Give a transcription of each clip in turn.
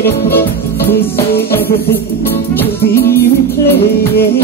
They say everything can be replaced.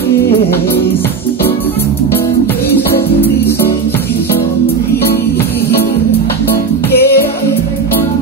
Yeah.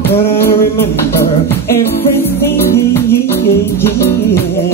But I remember everything. Yeah.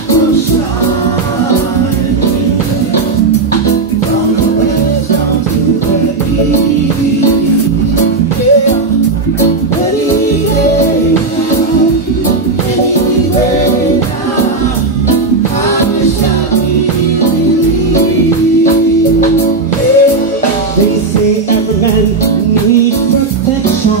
They say every man needs protection.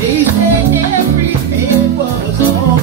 They say every man was on.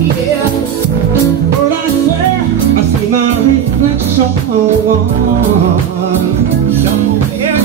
Yeah, But I swear I see my reflection. somewhere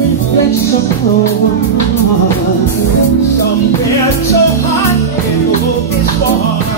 reflection. somewhere so hot and hope is far.